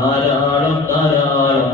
ധാരാളം ധാരാളം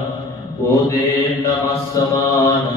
ഓതേണ്ട മാസമാണ്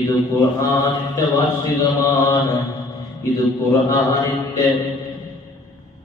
ഇത് ഖുർആനിന്റെ വാർഷികമാണ്. ഇത് ഖുർആനിന്റെ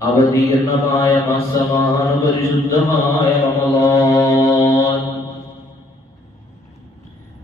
അവതീർണമായ മാസമാണ് പരിശുദ്ധമായ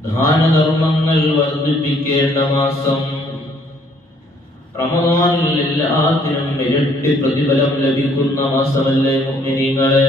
ദാനധർമ്മങ്ങൾ വർദ്ധിപ്പിക്കേണ്ട മാസം. റമദാനിൽ എല്ലാത്തിനും ഇരട്ടി പ്രതിഫലം ലഭിക്കുന്ന മാസമല്ലേ മുഅ്മിനീങ്ങളെ?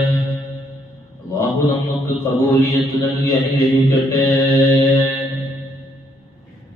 അള്ളാഹു നമുക്ക് കബൂലിയത്ത് നൽകി അനുഗ്രഹിക്കട്ടെ.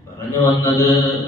പറഞ്ഞു വന്നത്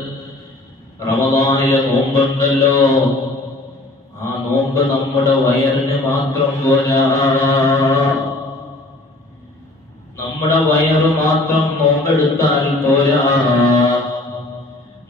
റമദാനിലെ നോമ്പുണ്ടല്ലോ. ആ നോമ്പ് നമ്മുടെ വയറിന് മാത്രം പോരാ. നമ്മുടെ വയറ് മാത്രം നോമ്പെടുത്താൽ പോരാ.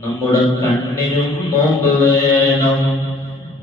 നമ്മുടെ കണ്ണിനും നോമ്പ് വേണം.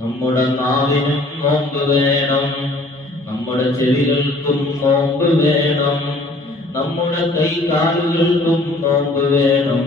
നമ്മുടെ നാവിനും നോമ്പ് വേണം. നമ്മുടെ ചെവികൾക്കും നോമ്പ് വേണം. നമ്മുടെ കൈകാലുകൾക്കും നോമ്പ് വേണം.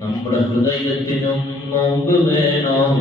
നമ്മുടെ ഹൃദയത്തിനും നോമ്പ് വേണം.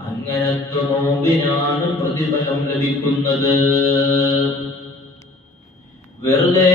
അങ്ങനത്തെ നോമ്പിനാണ് പ്രതിഫലം ലഭിക്കുന്നത്. വെറുതെ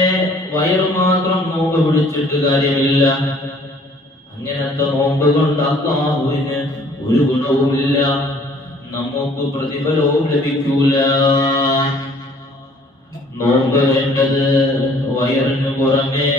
വയറു മാത്രം നോമ്പ് പിടിച്ചിട്ട് കാര്യമില്ല. അങ്ങനത്തെ നോമ്പ് കൊണ്ട് ഒരു ഗുണവുമില്ല. നമുക്ക് പ്രതിഫലവും ലഭിക്കൂല. നോമ്പ് വേണ്ടത് വയറിനു പുറമേ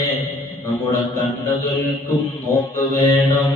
നമ്മുടെ കണ്ണുകൾക്കും നോമ്പ് വേണം.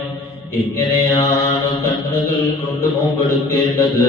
എങ്ങനെയാണ് കണ്ണുകൾ കൊണ്ട് നോമ്പെടുക്കേണ്ടത്?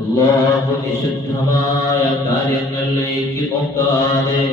അള്ളാഹു നിഷിദ്ധമായ കാര്യങ്ങളിലേക്ക് നോക്കാതെ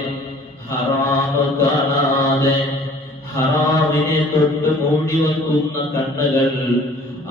ഹറാമ് കാണാതെ ഹറാമിനെ തൊട്ട് മൂടി വെക്കുന്ന കണ്ണുകൾ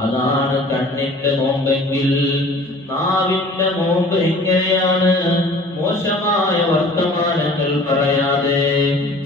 അതാണ് കണ്ണിന്റെ നോമ്പെങ്കിൽ നാവിന്റെ നോമ്പ് ഇങ്ങനെയാണ്. മോശമായ വർത്തമാനങ്ങൾ പറയാതെ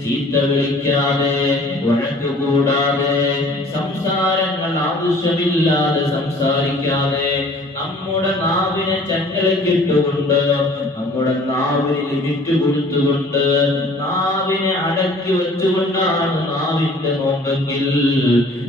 ചീത്ത വിളിക്കാതെ വഴക്കുകൂടാതെ സംസാരങ്ങൾ ആവശ്യമില്ലാതെ സംസാരിക്കാതെ നമ്മുടെ നാവിനെ ചങ്ങലക്കിട്ടുകൊണ്ട് നമ്മുടെ നാവിന് ലിമിറ്റ് കൊടുത്തുകൊണ്ട് നാവിനെ അടക്കി വെച്ചുകൊണ്ടാണ് നാവിന്റെ നോമ്പെങ്കിൽ.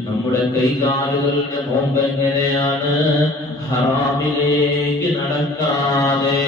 നമ്മുടെ കൈകാലുകളുടെ നോമ്പ് എങ്ങനെയാണ് ഹറാമിലേക്ക് നടക്കാതെ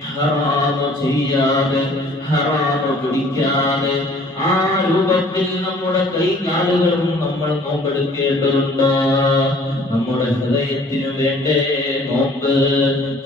ഹറാമ് ചെയ്യാതെ ഹറാമ് പിടിക്കാതെ ആ രൂപത്തിൽ നമ്മുടെ കൈകാലുകളും നമ്മൾ നോമ്പെടുക്കേണ്ടതുണ്ട്. നമ്മുടെ ഹൃദയത്തിനു വേണ്ടേ നോമ്പ്.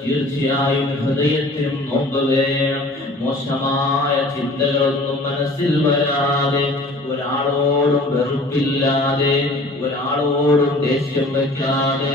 തീർച്ചയായും ഹൃദയത്തിനും നോമ്പ് വേണം. മോശമായ ചിന്തകളൊന്നും മനസ്സിൽ വരാതെ ഒരാളോടും വെറുപ്പില്ലാതെ ഒരാളോടും ദേഷ്യം വയ്ക്കാതെ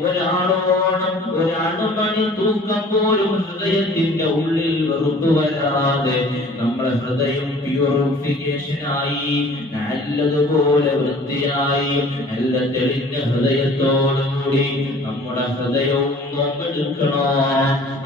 ഒരാളോടും ഒരണുമണി തൂക്കം പോലും ഹൃദയത്തിന്റെ ഉള്ളിൽ വെറുപ്പ് വരാതെ നമ്മുടെ ഹൃദയം പ്യൂറിഫിക്കേഷനായി നല്ലതുപോലെ വൃത്തിയായി നല്ല തെളിഞ്ഞ ഹൃദയത്തോടുകൂടി നമ്മുടെ ഹൃദയവും നോമ്പെടുക്കണോ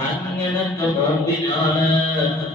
അങ്ങനത്തെ നോമ്പിനാണ്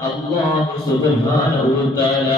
അള്ളാഹു സുബ്ഹാനഹു തആല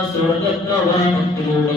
എന്ന സ്വർഗകവാടത്തിലൂടെ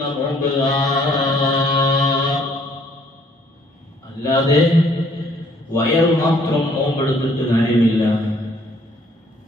നോമ്പ് അല്ലാതെ വയറ് മാത്രം നോമ്പെടുത്തിട്ട് കാര്യമില്ല.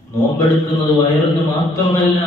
നോമ്പെടുക്കുന്നത് വയറിന് മാത്രമല്ല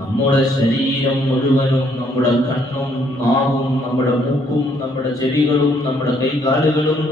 നമ്മുടെ ശരീരം മുഴുവനും നമ്മുടെ കണ്ണും നാവും നമ്മുടെ മൂക്കും നമ്മുടെ ചെവികളും നമ്മുടെ കൈകാലുകളും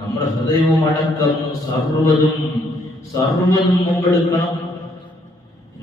നമ്മുടെ ഹൃദയവും അടക്കം സർവതും സർവതും നോമ്പെടുക്കണം.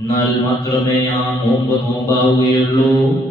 എന്നാൽ മാത്രമേ ആ നോമ്പ് നോമ്പാവുകയുള്ളൂ.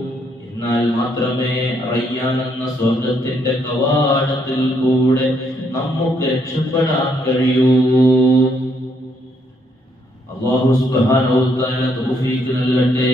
എന്നാൽ മാത്രമേ റയ്യാൻ എന്ന സ്വർഗത്തിന്റെ കവാടത്തിൽ കൂടെ നമുക്ക് രക്ഷപ്പെടാൻ കഴിയൂ. അള്ളാഹു സുബ്ഹാനഹു തആല തൗഫീഖ് നൽകട്ടെ.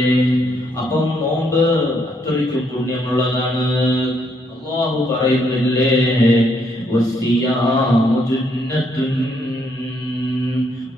അപ്പം നോമ്പ് അത്രയ്ക്കും പുണ്യമുള്ളതാണ്. അള്ളാഹു പറയുന്നില്ലേ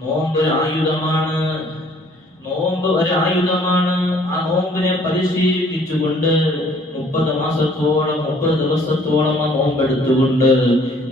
നോമ്പ് ആയുധമാണ്. നോമ്പ് ഒരു ആയുധമാണ് ആ നോമ്പിനെ പരിശീലിപ്പിച്ചുകൊണ്ട് മുപ്പത് മാസത്തോളം മുപ്പത് ദിവസത്തോളം ആ നോമ്പെടുത്തുകൊണ്ട്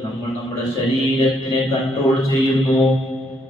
നമ്മൾ നമ്മുടെ ശരീരത്തിനെ കൺട്രോൾ ചെയ്യുന്നു.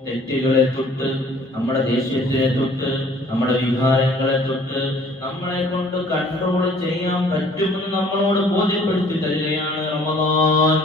തെറ്റുകളെ തൊട്ട് നമ്മുടെ ദേഷ്യത്തിനെ തൊട്ട് നമ്മുടെ വികാരങ്ങളെ തൊട്ട് നമ്മളെ കൊണ്ട് കൺട്രോൾ ചെയ്യാൻ പറ്റുമെന്ന് നമ്മളോട് ബോധ്യപ്പെടുത്തി തരികയാണ് റമദാൻ.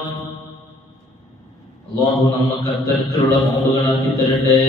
അള്ളാഹു നമുക്ക് അത്തരത്തിലുള്ള നോമ്പുകളാക്കി തരട്ടെ.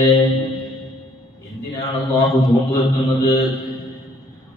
എന്തിനാണ് അള്ളാഹു നോമ്പ് വെക്കുന്നത്?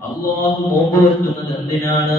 അള്ളാഹു നോമ്പ് വെക്കുന്നത് എന്തിനാണ്?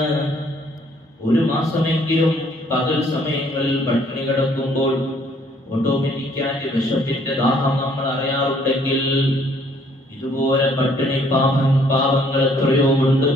ഒരു മാസമെങ്കിലും പകൽ സമയങ്ങളിൽ പട്ടിണി കിടക്കുമ്പോൾ ഓട്ടോമാറ്റിക്കായിട്ട് വിഷപ്പിന്റെ ദാഹം നമ്മൾ അറിയാറുണ്ടെങ്കിൽ ഇതുപോലെ പട്ടിണി പാപം പാപങ്ങൾ എത്രയോ ഉണ്ട്.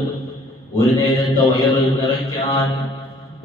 ഒരു നേരത്തെ വയറ് നിറയ്ക്കാൻ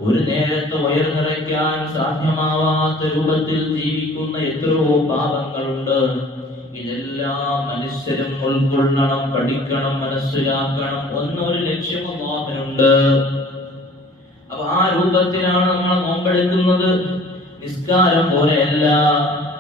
ഒരു നേരത്തെ വയർ നിറയ്ക്കാൻ സാധ്യമാവാത്ത രൂപത്തിൽ ജീവിക്കുന്ന എത്രയോ പാപങ്ങളുണ്ട്. ഇതെല്ലാം മനുഷ്യരും ഉൾക്കൊള്ളണം പഠിക്കണം മനസ്സിലാക്കണം. ഒന്നൊരു ലക്ഷ്യം അള്ളാഹുവിനുണ്ട്. അപ്പൊ ആ രൂപത്തിലാണ് നമ്മൾ നോമ്പെടുക്കുന്നത്. നിസ്കാരം പോലെയല്ല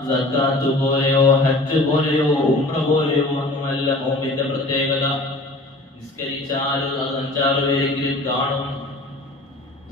സക്കാത്ത് പോലെയോ ഹജ്ജ് പോലെയോ ഉംറ പോലെയോ ഒന്നുമല്ല നോമ്പിന്റെ പ്രത്യേകത. നിസ്കരിച്ചാൽ അത് അഞ്ചാറ് പേരെങ്കിലും കാണും.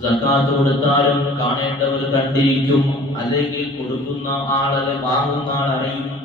സക്കാത്ത് കൊടുത്താലും കാണേണ്ടവർ കണ്ടിരിക്കും. അല്ലെങ്കിൽ കൊടുക്കുന്ന ആളെ വാങ്ങുന്ന ആൾ അറിയും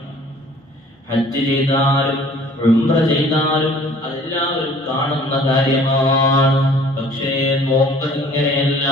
ഹജ്ജ് ചെയ്താലും ഉംറ ചെയ്താലും അതെല്ലാവരും കാണുന്ന കാര്യമാണ്. പക്ഷേ നോമ്പ് ഇങ്ങനെയല്ല.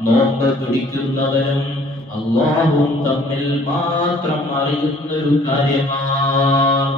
നോമ്പ് പിടിക്കുന്നവനും അള്ളാഹും തമ്മിൽ മാത്രം അറിയുന്നൊരു കാര്യമാണ്.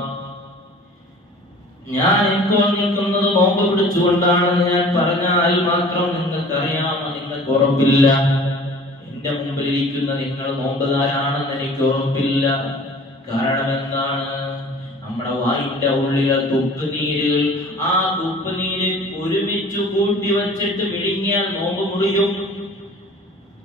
ഞാൻ ഇപ്പോൾ നിൽക്കുന്നത് നോമ്പ് പിടിച്ചുകൊണ്ടാണെന്ന് ഞാൻ പറഞ്ഞാൽ മാത്രം നിങ്ങൾക്കറിയാമോ നിങ്ങൾക്ക് ഉറപ്പില്ല. എന്റെ മുമ്പിലിരിക്കുന്ന നിങ്ങൾ നോമ്പുകാരാണെന്ന് എനിക്ക് ഉറപ്പില്ല. കാരണം എന്താണ് നമ്മുടെ വായിന്റെ ഉള്ളിലെ തുപ്പുനീര് ആ തുപ്പുനീര് ഒരുമിച്ച് കൂട്ടി വച്ചിട്ട് വിഴുങ്ങിയാൽ നോമ്പ് മുറിയും.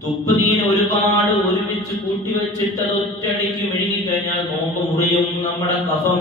തുപ്പുനീര് ഒരുപാട് ഒരുമിച്ച് കൂട്ടി വെച്ചിട്ട് അത് ഒറ്റയടിക്ക് വിഴുങ്ങിക്കഴിഞ്ഞാൽ നോമ്പ് മുറിയും. നമ്മുടെ കഫം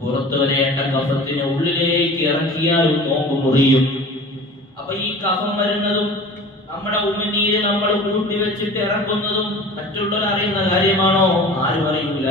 പുറത്തു വരേണ്ട കഫത്തിന് ഉള്ളിലേക്ക് ഇറക്കിയാൽ നോമ്പ് മുറിയും. അപ്പൊ ഈ കഫം വരുന്നതും നമ്മുടെ ഉമിനീര് നമ്മൾ കൂട്ടി വെച്ചിട്ട് ഇറക്കുന്നതും മറ്റുള്ളവർ അറിയുന്ന കാര്യമാണോ? ആരും അറിയൂല.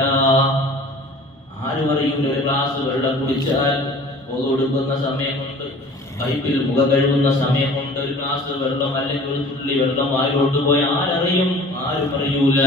ആരും അറിയൂല. ഒരു ഗ്ലാസ് വെള്ളം കുടിച്ചാൽ പൊതുവെടുക്കുന്ന സമയമുണ്ട്. പൈപ്പിൽ മുഖ കഴുകുന്ന സമയമുണ്ട്. ഒരു ഗ്ലാസ് വെള്ളം അല്ലെങ്കിൽ ഒരു തുള്ളി വെള്ളം വായിലോട്ട് പോയി ആരറിയും? ആരും അറിയൂല.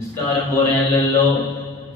നിസ്കാരം പോലെയല്ലല്ലോ.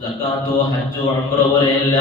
സക്കാത്തോ ഹജ്ജോ അമ്പ്ര പോലെയല്ല.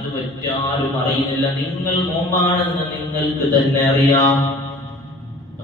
ഇത് പറ്റാരും അറിയുന്നില്ല. നിങ്ങൾ നോമ്പാണെന്ന് നിങ്ങൾക്ക് തന്നെ അറിയാം.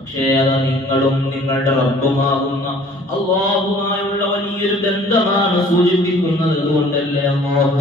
പക്ഷേ അത് നിങ്ങളും നിങ്ങളുടെ റബ്ബുമാകുന്ന അള്ളാഹുമായുള്ള വലിയൊരു ബന്ധമാണ് സൂചിപ്പിക്കുന്നത്. അതുകൊണ്ടല്ലേ അള്ളാഹു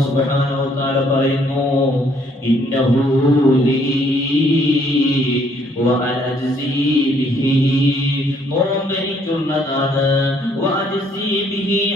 വ തആല പറയുന്നു നോമ്പ്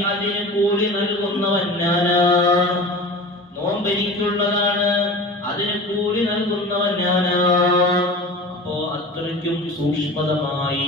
അതിന് കൂലി നൽകുന്നവൻ അതിന് കൂലി അപ്പോ അത്രയ്ക്കും സൂക്ഷ്മതമായി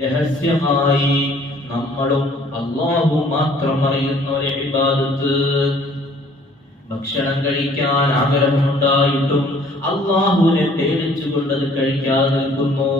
രഹസ്യമായി നമ്മളും അള്ളാഹു മാത്രം അറിയുന്ന ഒരു ഇബാദത്ത്. ഭക്ഷണം കഴിക്കാൻ ആഗ്രഹമുണ്ടായിട്ടും അള്ളാഹുവിനെ പേടിച്ചുകൊണ്ട് അത് കഴിക്കാതെ നിൽക്കുന്നു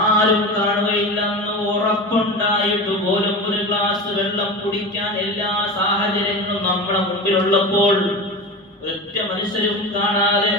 ആരും കാണുകയില്ലെന്ന് ഉറപ്പുണ്ടായിട്ട് പോലും ഒരു ഗ്ലാസ് വെള്ളം കുടിക്കാൻ എല്ലാ സാഹചര്യങ്ങളും നമ്മുടെ മുമ്പിലുള്ളപ്പോൾ ഒരൊറ്റ മനുഷ്യരും കാണാതെ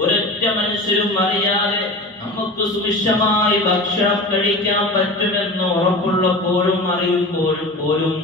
ഒരൊറ്റ മനുഷ്യരും അറിയാതെ നമുക്ക് സുവിശമായി ഭക്ഷണം കഴിക്കാൻ പറ്റുമെന്ന് ഉറപ്പുള്ളപ്പോഴും അറിയുമ്പോഴും പോലും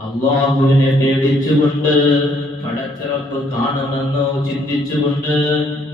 അള്ളാഹുവിനെ പേടിച്ചുകൊണ്ട് പടച്ചിറപ്പ് കാണുമെന്നോ ചിന്തിച്ചുകൊണ്ട്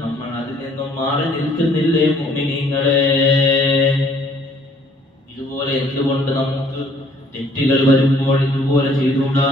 നമ്മൾ അതിൽ നിന്നും മാറി നിൽക്കുന്നില്ലേ മുമിനിങ്ങളെ? ഇതുപോലെ എന്തുകൊണ്ട് നമുക്ക് തെറ്റുകൾ വരുമ്പോൾ ഇതുപോലെ ചെയ്തുകൂടാ?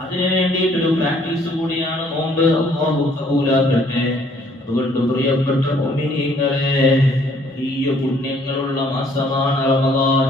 അതിനു വേണ്ടിയിട്ടൊരു പ്രാക്ടീസ് കൂടിയാണ് നോമ്പ്. അള്ളാഹു കബൂലാക്കട്ടെ. അതുകൊണ്ട് പ്രിയപ്പെട്ട മുഅ്മിനീങ്ങളെ വലിയ പുണ്യങ്ങളുള്ള മാസമാണ് റമദാൻ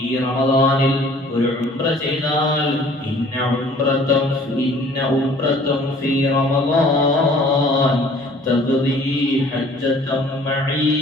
ഈ റമദാനിൽ ഒരു ഉംറ ചെയ്താൽ ഇന്ന ഉംറത്തം ഇന്ന ഉംറത്തം ഫീ റമദാൻ تقضي حجة معي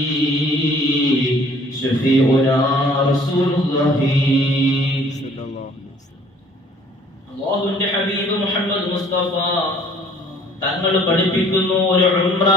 شفيعنا رسول الله അള്ളാഹുവിന്റെ ഹബീബ് മുഹമ്മദ് മുസ്തഫ തങ്ങൾ പഠിപ്പിക്കുന്നു ഒരു ഉംറ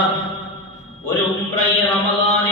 ഒരു ഉംറ ഈ റമദാനിൽ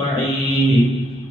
മഈ.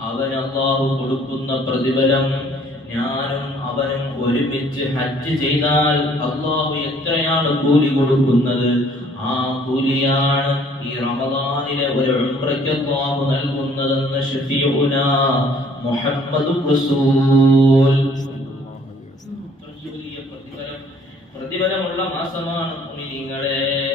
അവൻ അള്ളാഹു കൊടുക്കുന്ന പ്രതിഫലം ഞാനും അവനും ഒരുമിച്ച് ഹജ്ജ് ചെയ്താൽ അള്ളാഹു എത്രയാണ് കൂലി കൊടുക്കുന്നത്? ആ കൂലിയാണ് ഈ റമദാനിലെ ഒരു ഉംറയ്ക്ക് അള്ളാഹു നൽകുന്നതെന്ന് ഷഫീഉന മുഹമ്മദ് റസൂൽ വലിയ പ്രതിഫലം പ്രതിഫലമുള്ള മാസമാണ് മുഅ്മിനീങ്ങളെ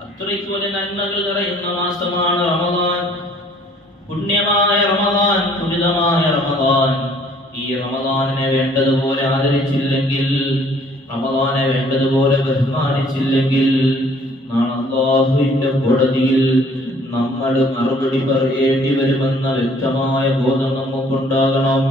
അത്രയ്ക്ക് ഒരു നന്മകൾ നിറയുന്ന മാസമാണ് റമദാൻ. പുണ്യമായ റമദാൻ പുനിതമായ റമദാൻ. ഈ റമദാനിനെ വേണ്ടതുപോലെ ആദരിച്ചില്ലെങ്കിൽ റമദാനെ വേണ്ടതുപോലെ ബഹുമാനിച്ചില്ലെങ്കിൽ നാളാഹുവിന്റെ കോടതിയിൽ നമ്മൾ മറുപടി പറയേണ്ടി വരുമെന്ന വ്യക്തമായ ബോധം നമുക്കുണ്ടാകണം.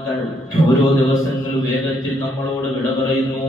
റമദാൻ ഓരോ ദിവസങ്ങൾ വേഗത്തിൽ നമ്മളോട് വിട പറയുന്നു.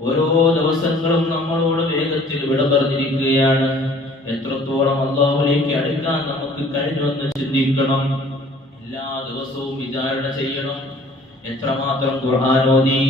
ഓരോ ദിവസങ്ങളും നമ്മളോട് വേഗത്തിൽ വിട പറഞ്ഞിരിക്കുകയാണ്. എത്രത്തോളം അള്ളാഹുലേക്ക് അടുക്കാൻ നമുക്ക് കഴിഞ്ഞുവെന്ന് ചിന്തിക്കണം. എല്ലാ ദിവസവും വിചാരണ ചെയ്യണം. എത്രമാത്രം ഖുർആാനോദി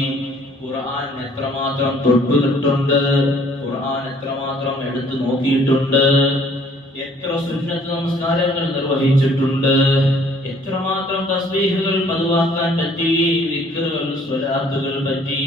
ഖുർആൻ എത്രമാത്രം തൊട്ടുതിട്ടുണ്ട് ഖുർആൻ എത്രമാത്രം എടുത്തു നോക്കിയിട്ടുണ്ട്? എത്ര സുന്നത്ത് നമസ്കാരങ്ങൾ നിർവഹിച്ചിട്ടുണ്ട്? എത്രമാത്രം തസ്ബീഹുകൾ പതിവാക്കാൻ പറ്റി വിക്റുകൾ സ്വലാത്തുകൾ പറ്റി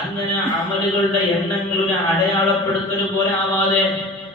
അങ്ങനെ അമലുകളുടെ എണ്ണങ്ങളുടെ അടയാളപ്പെടുത്തൽ പോലെ ആവാതെ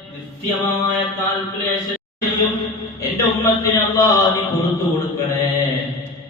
കൃത്യമായ കാൽക്കുലേഷൻ എന്റെ ഉമ്മത്തിന് അള്ളാഹി പുറത്തു കൊടുക്കണേ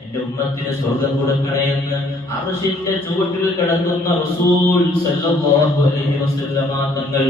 എന്റെ ഉമ്മത്തിന് സ്വർഗം കൊടുക്കണേ എന്ന് അർഷിന്റെ ചുവട്ടിൽ കിടക്കുന്ന റസൂൽ സല്ലല്ലാഹു അലൈഹി വസല്ലമ തങ്ങൾ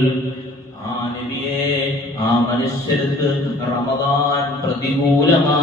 ആ നബിയെ ആ മനുഷ്യർക്ക് റമദാൻ പ്രതികൂലമാ.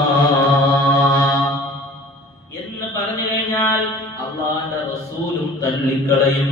എന്ന് പറഞ്ഞു കഴിഞ്ഞാൽ അള്ളാന്റെ റസൂലും തള്ളിക്കളയും.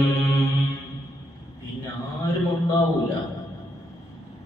പിന്നെ ആരും ഉണ്ടാവൂല.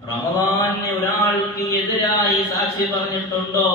റമദാനെ ഒരാൾക്ക് എതിരായി സാക്ഷി പറഞ്ഞിട്ടുണ്ടോ?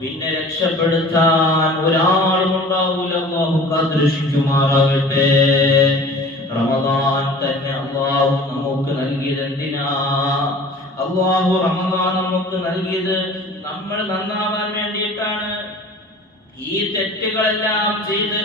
പിന്നെ രക്ഷപ്പെടുത്താൻ ഒരാളും ഉണ്ടാവൂല. അള്ളാഹു കാത്തിരക്ഷിക്കുമാറാകട്ടെ. റമദാൻ തന്നെ അള്ളാഹു നമുക്ക് നൽകിയതെന്തിനാ അള്ളാഹു റമദാൻ നമുക്ക് നൽകിയത് നമ്മൾ നന്നാവാൻ വേണ്ടിയിട്ടാണ്. ഈ തെറ്റുകളെല്ലാം ചെയ്ത്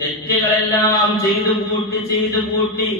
തെറ്റുകളെല്ലാം ചെയ്തു കൂട്ടി ചെയ്തു കൂട്ടി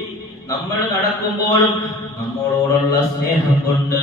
നമ്മൾ നടക്കുമ്പോഴും നമ്മളോടുള്ള സ്നേഹം കൊണ്ട്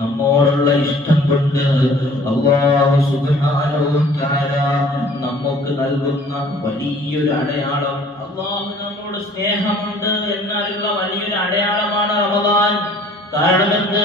നമ്മോടുള്ള ഇഷ്ടം കൊണ്ട് അള്ളാഹു തആല നമുക്ക് നൽകുന്ന വലിയൊരു അടയാളം അള്ളാഹു സ്നേഹമുണ്ട് എന്നാലുള്ള വലിയൊരു അടയാളമാണ് റമദാൻ. കാരണം എന്ത്?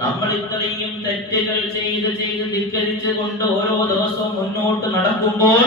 നമ്മൾ ഇത്രയും തെറ്റുകൾ ചെയ്ത് ചെയ്ത് ധിക്കരിച്ച് കൊണ്ട് ഓരോ ദിവസവും മുന്നോട്ട് നടക്കുമ്പോൾ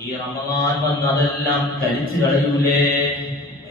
ഈ റമദാൻ വന്ന് അതെല്ലാം കരിച്ചു കളയൂലേ?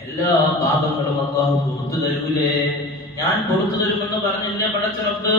എല്ലാ പാപങ്ങളും അള്ളാഹു പുറത്തു തരൂലേ? ഞാൻ പുറത്തു തരുമെന്ന് പറഞ്ഞില്ലേ പടച്ചിറപ്പ്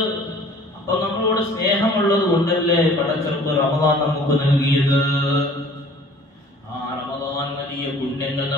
അപ്പൊ നമ്മളോട് സ്നേഹമുള്ളത് കൊണ്ടല്ലേ പടച്ചിറപ്പ് റമദാൻ നമുക്ക് നൽകിയത്? റമദാൻ വലിയ പുണ്യങ്ങൾ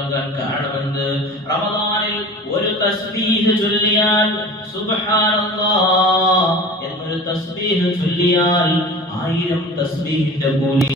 റമദാനിൽ ഒരു തസ്ബീഹ് ചൊല്ലിയാൽ സുബ്ഹാനല്ലാഹ് എന്നൊരു തസ്ബീഹ് ചൊല്ലിയാൽ ആയിരം തസ്ബീഹിന്റെ കൂലി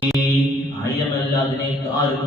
ആയിരമല്ല അതിനേക്കാളും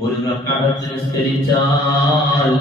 ഒരു റക്അത്ത് നിസ്കരിച്ചാൽ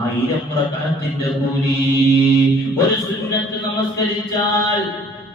ആയിരം റക്അത്തിന്റെ കൂലി. ഒരു സുന്നത്ത് നമസ്കരിച്ചാൽ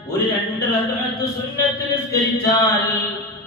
ഒരു രണ്ട് റക്അത്ത് സുന്നത്ത് നിസ്കരിച്ചാൽ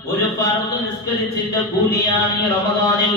ഒരു ഫർദ് നിസ്കരിച്ചിന്റെ കൂലിയാണ് ഈ റമദാനിൽ.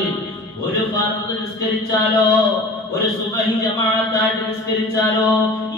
ഒരു ഫർദ് നിസ്കരിച്ചാലോ ഒരു സുബഹി ജമാഅത്തായിട്ട് നിസ്കരിച്ചാലോ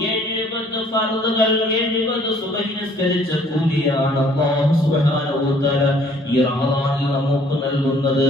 എഴുപത് ഫർദുകൾ എഴുപത് സുബഹി നിസ്കരിച്ച കൂലിയാണ് അല്ലാഹു സുബ്ഹാനഹു വ തആല ഈ റമദാനിൽ നമുക്ക് നൽകുന്നത്.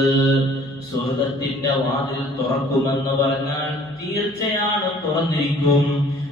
സ്വർഗത്തിന്റെ വാതിൽ തുറക്കുമെന്ന് പറഞ്ഞാൽ തീർച്ചയാണ് തുറന്നിരിക്കും.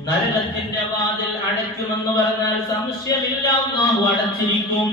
നരകത്തിന്റെ വാതിൽ അടയ്ക്കുമെന്ന് പറഞ്ഞാൽ സംശയമില്ല അല്ലാഹു അടച്ചിരിക്കും.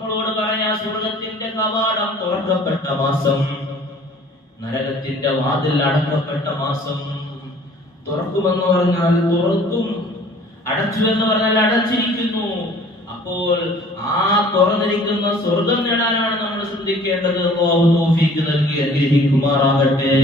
നമ്മളോട് പറയാ സ്വർഗത്തിന്റെ കവാടം തുറക്കപ്പെട്ട മാസം നരകത്തിന്റെ വാതിൽ അടക്കപ്പെട്ട മാസം തുറക്കുമെന്ന് പറഞ്ഞാൽ തുറക്കും അടച്ചു എന്ന് പറഞ്ഞാൽ അടച്ചിരിക്കുന്നു. അപ്പോൾ ആ തുറന്നിരിക്കുന്ന സ്വർഗം നേടാനാണ് നമ്മൾ ശ്രദ്ധിക്കേണ്ടത്. തൗഫീഖ് നൽകി അനുഗ്രഹിക്കുമാറാകട്ടെ.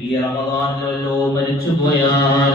ഈ റമദാനിലോ മരിച്ചുപോയാൽ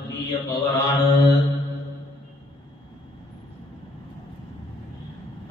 വലിയ പവറാണ്.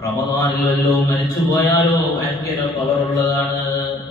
റമദാനിലല്ലോ മരിച്ചു പോയാലോ ഭയങ്കര പവറുള്ളതാണ്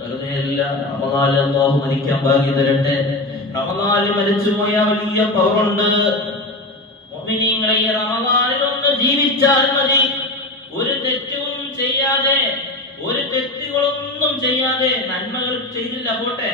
വെറുതെ അല്ല റമദാനിൽ അള്ളാഹു മരിക്കാൻ ഭാഗ്യം തരട്ടെ. റമദാനിൽ മരിച്ചു പോയാൽ വലിയ പവറുണ്ട് റമദാനിൽ ഒന്ന് ജീവിച്ചാൽ മതി. ഒരു തെറ്റും ചെയ്യാതെ ഒരു തെറ്റുകളൊന്നും ചെയ്യാതെ നന്മകൾ ചെയ്തില്ല പോട്ടെ.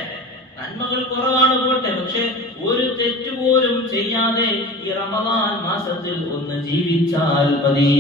നന്മകൾ കുറവാണ് പോട്ടെ. പക്ഷെ ഒരു തെറ്റ് പോലും ചെയ്യാതെ ഈ റമദാൻ മാസത്തിൽ ഒന്ന് ജീവിച്ചാൽ മതി.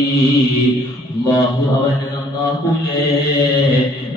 അല്ലാഹു അവന് നന്നാക്കൂലേ.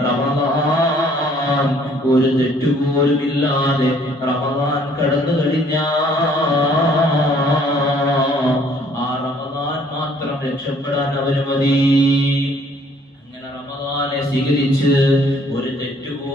റമദാൻ ഒരു തെറ്റുപോലുമില്ലാതെ റമദാൻ കടന്നു കഴിഞ്ഞാൽ ആ റമദാൻ മാത്രം രക്ഷപ്പെടാൻ അവന് മതി. അങ്ങനെ റമദാനെ സ്വീകരിച്ച് ഒരു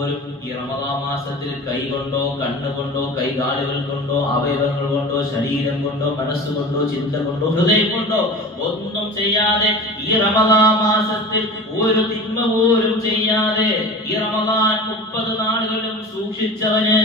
പോലും ഈ റമദാ മാസത്തിൽ കൈ കൊണ്ടോ കണ്ണുകൊണ്ടോ കൈകാലുകൾ കൊണ്ടോ അവയവങ്ങൾ കൊണ്ടോ ശരീരം കൊണ്ടോ മനസ്സുകൊണ്ടോ ചിന്ത കൊണ്ടോ ഹൃദയം കൊണ്ടോ ഒന്നും ചെയ്യാതെ ഈ റമദാ മാസത്തിൽ ഒരു തിന്മ പോലും ചെയ്യാതെ ഈ റമദാൻ മുപ്പത് നാളുകളും സൂക്ഷിച്ചവന്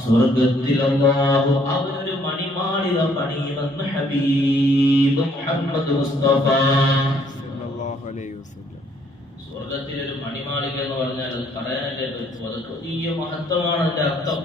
സ്വർഗത്തിൽ അള്ളാഹു അവനൊരു മണിമാളിക പണിയുമെന്ന് ഹബീബ് മുഹമ്മദ് മുസ്തഫ അലൈഹി വസല്ലം സ്വർഗത്തിലെ ഒരു മണിമാളിക എന്ന് പറഞ്ഞാൽ അത് പറയാനല്ലേ പറ്റും. അത് വലിയ മഹത്വമാണ് അതിന്റെ അർത്ഥം.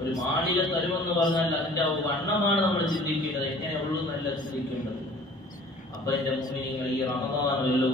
ഒരു മാളിക തരുമെന്ന് പറഞ്ഞാൽ അതിന്റെ വണ്ണമാണ് നമ്മൾ ചിന്തിക്കേണ്ടത്. എങ്ങനെയുള്ളൂ നല്ല ചിന്തിക്കേണ്ടത്. അപ്പൊ എന്റെ മുസ്ലിങ്ങൾ ഈ റമദാനല്ലോ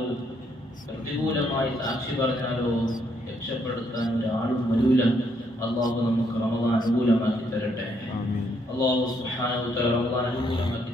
പ്രതികൂലമായി സാക്ഷി പറഞ്ഞാലോ രക്ഷപ്പെടുത്താൻ ഒരാളും വരൂല. അള്ളാഹു നമുക്ക് റമദാൻ അനുകൂലമാക്കി തരട്ടെ. അള്ളാഹു അനുകൂലമാക്കി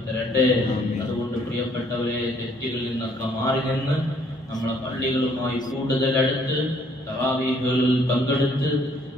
അതുകൊണ്ട് പ്രിയപ്പെട്ടവരെ തെറ്റുകളിൽ നിന്നൊക്കെ മാറി നിന്ന് നമ്മളെ പള്ളികളുമായി കൂടുതൽ അടുത്ത് തറാവീഹുകളിൽ പങ്കെടുത്ത്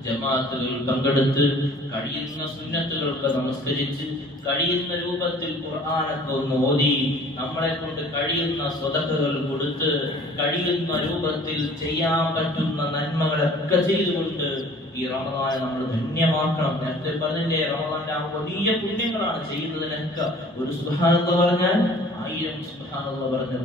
ജമാഅത്തുകളിൽ പങ്കെടുത്ത് കഴിയുന്ന സുന്നത്തുകൾക്ക് നമസ്കരിച്ച് കഴിയുന്ന രൂപത്തിൽ ഖുർആനൊക്കെ ഒന്ന് ഓതി നമ്മളെ കൊണ്ട് കഴിയുന്ന സ്വതക്കകൾ കൊടുത്ത് കഴിയുന്ന രൂപത്തിൽ ചെയ്യാൻ പറ്റുന്ന നന്മകളൊക്കെ ചെയ്തുകൊണ്ട് ഈ റമദാനെ നമ്മൾ ധന്യമാക്കണം. നേരത്തെ പറഞ്ഞില്ലേ റമദാന്റെ ആ വലിയ പുണ്യങ്ങളാണ് ചെയ്യുന്നതിനൊക്കെ. ഒരു സുഹാനത പറഞ്ഞാൽ ആയിരം സുഹാനത പറഞ്ഞ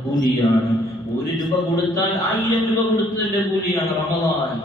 കൂലിയാണ്. ഒരു രൂപ കൊടുത്താൽ ആയിരം രൂപ കൊടുത്തതിന്റെ കൂലിയാണ് റമദാൻ.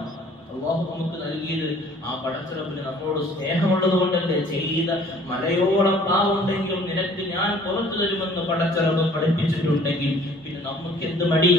അള്ളാഹു നമുക്ക് നൽകിയത്. ആ പടച്ചിറപ്പിന് നമ്മളോട് സ്നേഹമുള്ളത് കൊണ്ടല്ലേ ചെയ്ത മലയോളം പാവുണ്ടെങ്കിലും നിനക്ക് ഞാൻ പുറത്തു തരുമെന്ന് പടച്ചിറപ്പ് പഠിപ്പിച്ചിട്ടുണ്ടെങ്കിൽ പിന്നെ നമുക്ക് എന്ത് മടി?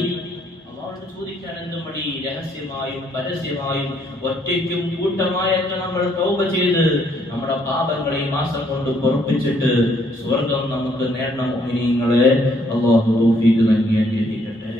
അള്ളാഹുവിനോട് ചോദിക്കാൻ മടി രഹസ്യമായും പരസ്യമായും ഒറ്റയ്ക്കും കൂട്ടമായൊക്കെ നമ്മൾ തൗബ ചെയ്ത് നമ്മുടെ പാപങ്ങളെ ഈ മാസം കൊണ്ട് പൊറപ്പിച്ചിട്ട് സ്വർഗം നമുക്ക് നേടണം മോഹിനിങ്ങളെ. അള്ളാഹു തൗഫീഖ് നൽകി അനുഗ്രഹിക്കട്ടെ.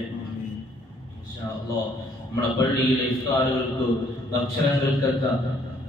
നമ്മുടെ പള്ളിയിലെ ഇഫ്താറുകൾക്ക് ഭക്ഷണങ്ങൾക്കൊക്കെ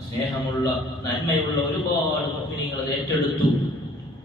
സ്നേഹമുള്ള നന്മയുള്ള ഒരുപാട് മുഅ്മിനീങ്ങൾ ഏറ്റെടുത്തു.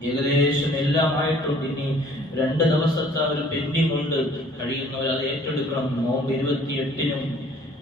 ഏകദേശം എല്ലാമായിട്ടും പിന്നെ രണ്ട് ദിവസത്തെ ഒരു പെൻഡിങ് ഉണ്ട്. കഴിയുന്നവർ അത് ഏറ്റെടുക്കണം. നോമ്പ് ഇരുപത്തിയെട്ടിനും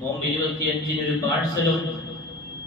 നോമ്പ് ഇരുപത്തിയഞ്ചിന് ഒരു പാഴ്സലും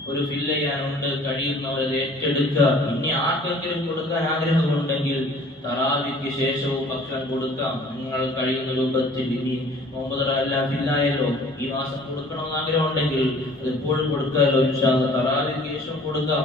ഒരു ഫില്ല് ചെയ്യാനുണ്ട്. കഴിയുന്നവർ അത് ഏറ്റെടുക്കുക. ഇനി ആർക്കെങ്കിലും കൊടുക്കാൻ ആഗ്രഹമുണ്ടെങ്കിൽ തറാവിക്ക് ശേഷവും ഭക്ഷണം കൊടുക്കാം. നിങ്ങൾ കഴിയുന്ന രൂപത്തിൽ ഇനി മുഹമ്മദ് തറ എല്ലാം ഫില്ലായല്ലോ ഈ മാസം കൊടുക്കണമെന്ന് ആഗ്രഹമുണ്ടെങ്കിൽ അത് എപ്പോഴും കൊടുക്കാമല്ലോ. ഇൻഷാല്ല തറാവിക്ക് ശേഷം കൊടുക്കാം.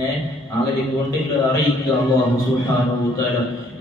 ഏഹ് ആഗ്രഹിക്കൊണ്ടെങ്കിൽ അറിയിക്കുക.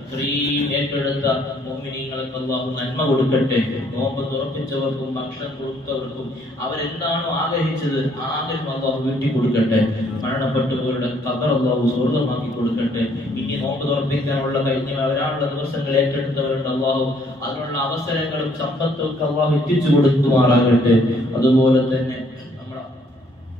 ഇത്രയും ഏറ്റെടുത്ത മോമിനിങ്ങൾക്ക് അള്ളാഹു നന്മ കൊടുക്കട്ടെ. നോമ്പ് തുറപ്പിച്ചവർക്കും ഭക്ഷണം കൊടുത്തവർക്കും അവരെന്താണോ ആഗ്രഹിച്ചത് ആഗ്രഹം അള്ളാഹു വീട്ടി കൊടുക്കട്ടെ. മരണപ്പെട്ടവരുടെ കബർ അള്ളാഹു സ്വർഗമാക്കി കൊടുക്കട്ടെ. ഇനി നോമ്പ് തുറപ്പിക്കാനുള്ള കഴിഞ്ഞ വരാനുള്ള ദിവസങ്ങൾ ഏറ്റെടുത്തവരുണ്ട് അള്ളാഹു. അതിനുള്ള അവസരങ്ങളും സമ്പത്തും അള്ളാഹു എത്തിച്ചു കൊടുക്കുമാറാകട്ടെ. അതുപോലെ തന്നെ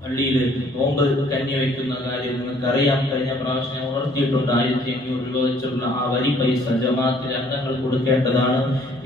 പള്ളിയിൽ നോമ്പ് കന്യ വെക്കുന്ന കാര്യം നിങ്ങൾക്ക് അറിയാം കഴിഞ്ഞ പ്രാവശ്യം ഉണർത്തിയിട്ടുണ്ട്. ആയിരത്തി അഞ്ഞൂറ് രൂപ വെച്ചുള്ള ആ വരി പൈസ ജമാഅത്തിലെ അംഗങ്ങൾ കൊടുക്കേണ്ടതാണ്.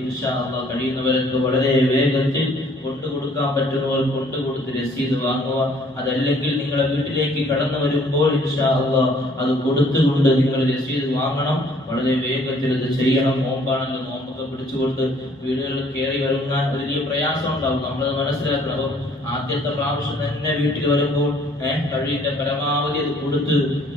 ഇൻഷാ അള്ളാ കഴിയുന്നവർക്ക് വളരെ വേഗത്തിൽ കൊണ്ടുകൊടുക്കാൻ പറ്റുന്നവർ കൊണ്ടുകൊടുത്ത് രസീത് വാങ്ങുക. അതല്ലെങ്കിൽ നിങ്ങളെ വീട്ടിലേക്ക് കടന്നു വരുമ്പോൾ ഇൻഷാ അള്ളാ അത് കൊടുത്തുകൊണ്ട് നിങ്ങൾ രസീത് വാങ്ങണം. വളരെ വേഗത്തിൽ ഇത് ചെയ്യണം. നോമ്പാണെങ്കിൽ നോമ്പൊക്കെ പിടിച്ചുകൊണ്ട് വീടുകളിൽ കയറി വരുന്ന വലിയ പ്രയാസം ഉണ്ടാവും നമ്മൾ മനസ്സിലാക്കണം ആദ്യത്തെ പ്രാവശ്യം തന്നെ വീട്ടിൽ വരുമ്പോൾ ഏഹ് കഴിവിന്റെ പരമാവധി അത് കൊടുത്ത്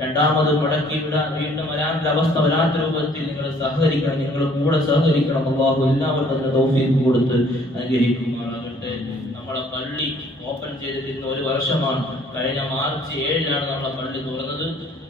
രണ്ടാമത് മുടക്കി വിടാൻ വീണ്ടും വരാത്ത അവസ്ഥ വരാത്ത രൂപത്തിൽ നിങ്ങൾ സഹകരിക്കണം നിങ്ങൾ കൂടെ സഹകരിക്കണം. അള്ളാഹു എല്ലാവർക്കും അതിന് തൗഫീഖ് കൊടുത്ത് അനുഗ്രഹിക്കുമാറാകട്ടെ. നമ്മളെ പള്ളി ഓപ്പൺ ചെയ്തിട്ട് ഒരു വർഷമാണ്. കഴിഞ്ഞ മാർച്ച് ഏഴിലാണ് നമ്മളെ പള്ളി തുറന്നത്.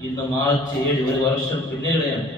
ഇന്ന് മാർച്ച് ഏഴ് ഒരു വർഷം പിന്നിടുകയാണ്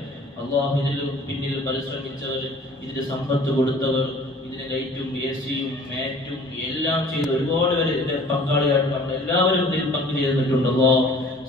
അള്ളാഹു ഇതിൽ പിന്നിൽ പരിശ്രമിച്ചവർ ഇതിന് സമ്പത്ത് കൊടുത്തവർ ഇതിന് ലൈറ്റും എ സിയും മാറ്റും എല്ലാം ചെയ്ത് ഒരുപാട് പേര് ഇതിന്റെ പങ്കാളിയായിട്ട് നമ്മൾ എല്ലാവരും ഇതിൽ പങ്കു ചെയ്തിട്ടുണ്ടല്ലോ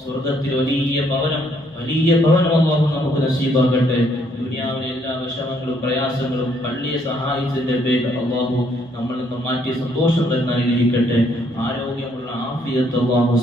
സ്വർഗത്തിൽ വലിയ ഭവനം വലിയ ഭവനം അള്ളാഹു നമുക്ക് നസീബാകട്ടെ ദുനിയാവിലെ എല്ലാ വിഷമങ്ങളും പ്രയാസങ്ങളും പള്ളിയെ സഹായിച്ചതിന്റെ പേരിൽ അള്ളാഹു നമ്മൾ നിന്ന് സന്തോഷം തന്നെ അനുഗ്രഹിക്കട്ടെ. ആരോഗ്യമുള്ള ആഫിയത്ത് അള്ളാഹു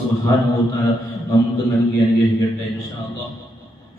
തആല നമുക്ക് നൽകി അനുഗ്രഹിക്കട്ടെ.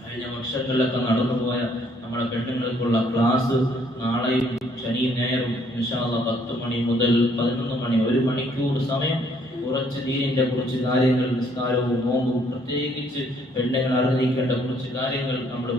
കഴിഞ്ഞ വർഷങ്ങളിലൊക്കെ നടന്നുപോയ നമ്മുടെ പെണ്ണുങ്ങൾക്കുള്ള ക്ലാസ് നാളെയും ഇൻഷാല്ല പത്ത് മണി മുതൽ പതിനൊന്ന് മണി ഒരു മണിക്കൂർ സമയം കുറച്ച് ദീനിന്റെ കുറച്ച് കാര്യങ്ങൾ നിസ്കാരവും നോമ്പും പ്രത്യേകിച്ച് പെണ്ണുങ്ങൾ അറിഞ്ഞിരിക്കേണ്ട കുറച്ച് കാര്യങ്ങൾ നമ്മൾ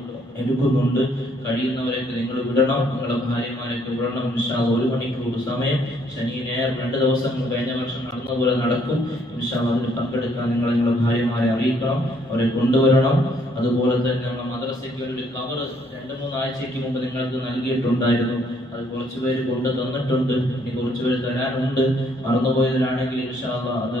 എടുക്കുന്നുണ്ട് കഴിയുന്നവരൊക്കെ നിങ്ങൾ വിടണം നിങ്ങളുടെ ഭാര്യമാരൊക്കെ വിടണം. ഇൻഷാല്ല ഒരു മണിക്കൂർ സമയം ശനി ഞായർ രണ്ട് ദിവസം കഴിഞ്ഞ വർഷം നടന്ന പോലെ നടക്കും. ഇൻഷാല്ല അതിൽ പങ്കെടുക്കാൻ നിങ്ങൾ നിങ്ങളുടെ ഭാര്യമാരെ അറിയിക്കണം അവരെ കൊണ്ടുവരണം. അതുപോലെ തന്നെ നമ്മുടെ മദ്രസയ്ക്ക് ഒരു കവർ രണ്ട് മൂന്ന് ആഴ്ചയ്ക്ക് മുമ്പ് നിങ്ങൾക്ക് നൽകിയിട്ടുണ്ടായിരുന്നു. അത് കുറച്ചു പേര് കൊണ്ട് തന്നിട്ടുണ്ട്. ഇനി കുറച്ചു പേര് തരാനുണ്ട്. മറന്നുപോയതിലാണെങ്കിൽ ഇൻഷാല്ല അത്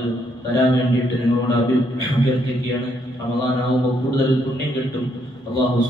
തരാൻ വേണ്ടിയിട്ട് നിങ്ങളോട് അഭി അഭ്യർത്ഥിക്കുകയാണ്. റമദാനാവുമ്പോൾ കൂടുതൽ പുണ്യം കിട്ടും. അള്ളാഹു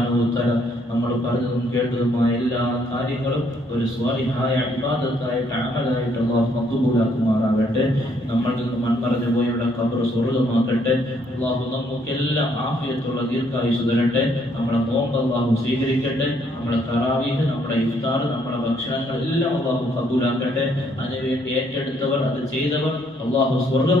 തആല നമ്മൾ പറഞ്ഞതും കേട്ടതുമായ എല്ലാ കാര്യങ്ങളും ഒരു സ്വാലിഹായ ഇബാദത്തായ അമലായിട്ട് അള്ളാഹു മക്ബൂലാക്കുമാറാകട്ടെ. നമ്മളിൽ നിന്ന് മൺമറഞ്ഞു പോയുള്ള ഖബർ സ്വർഗമാക്കട്ടെ അള്ളാഹു നമുക്കെല്ലാം ആഫിയത്തുള്ള ദീർഘായുസ് തരട്ടെ. നമ്മളെ നോമ്പ് അള്ളാഹു സ്വീകരിക്കട്ടെ. നമ്മുടെ തറാവീഹ് നമ്മുടെ ഇഫ്താർ നമ്മുടെ ഭക്ഷണങ്ങൾ എല്ലാം അള്ളാഹു കബൂലാക്കട്ടെ അതിനുവേണ്ടി ഏറ്റെടുത്തവർ അത് ചെയ്തവർ അള്ളാഹു സ്വർഗം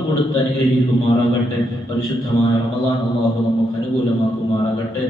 കൊടുത്ത് അനുഗ്രഹിക്കുമാറാകട്ടെ. പരിശുദ്ധമായ റമദാൻ അള്ളാഹു നമുക്ക് അനുകൂലമാക്കുമാറാകട്ടെ.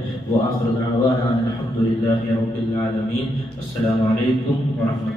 അസ്സലാമു അലൈക്കും വറഹ്മത്തുള്ളാഹി